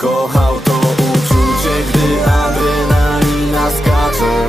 Kochał to uczucie, gdy adrenalina skacze.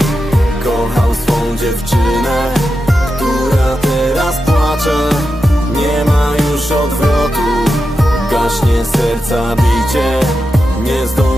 Kochał swą dziewczynę, która teraz płacze. Nie ma już odwrotu, gaśnie serca bicie. Nie zdążył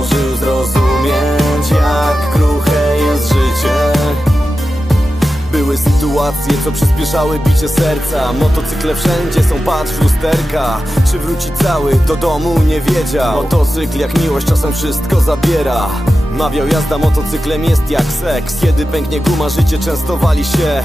sytuacje, co przyspieszały bicie serca. Motocykle wszędzie są, patrz w lusterka. Czy wróci cały do domu nie wiedział. Motocykl jak miłość czasem wszystko zabiera. Mawiał jazda motocyklem jest jak seks. Kiedy pęknie guma życie częstowali się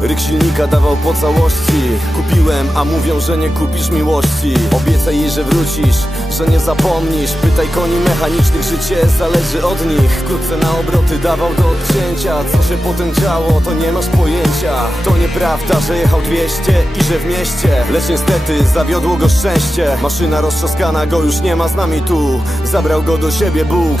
Ryk silnika dawał po całości. Kupiłem, a mówią, że nie kupisz miłości. Obiecaj jej, że wrócisz, że nie zapomnisz. Pytaj koni mechanicznych, życie zależy od nich. Wkrótce na obroty dawał do odcięcia. Co się potem działo, to nie masz pojęcia. To nieprawda, że jechał 200 i że w mieście. Lecz niestety zawiodło go szczęście. Maszyna roztrzaskana, go już nie ma z nami tu. Zabrał go do siebie Bóg.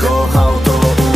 Kochał to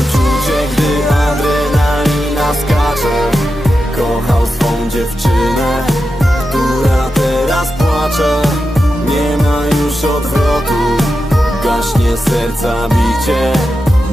gaśnie serca bicie.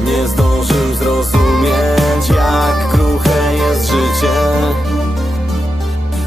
Nie zdążył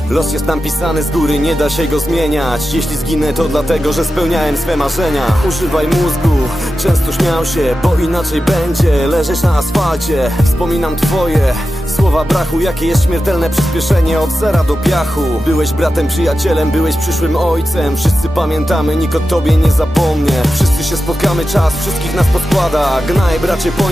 Los jest nam pisany z góry, nie da się go zmieniać. Jeśli zginę to dlatego, że spełniałem swe marzenia. Używaj mózgu, często śmiał się, bo inaczej będzie. Leżeć na asfalcie, wspominam twoje Słowa brachu, jakie jest śmiertelne przyspieszenie od zera do piachu. Byłeś bratem, przyjacielem, byłeś przyszłym ojcem. Wszyscy pamiętamy, nikt o tobie nie zapomnie. Wszyscy się spotkamy, czas wszystkich nas podkłada Gnaj bracie po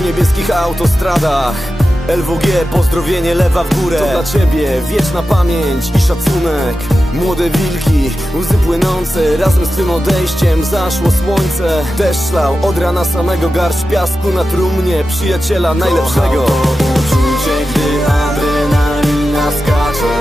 niebieskich autostradach LWG, pozdrowienie lewa w górę. To dla ciebie? Wieczna pamięć i szacunek. Młode wilki, łzy płynące. Razem z tym odejściem zaszło słońce. Deszcz szlał od rana samego garść piasku. Na trumnie Przyjaciela najlepszego. Kochał to uczucie, gdy adrenalina skacze.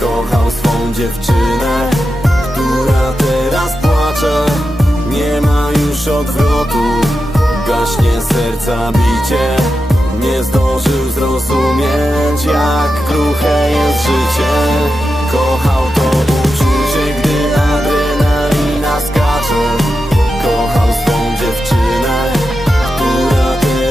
Kochał swą dziewczynę, która teraz płacze. Nie ma już odwrotu, gaśnie serca bicie nie zdążył zrozumieć jak kruche jest życie.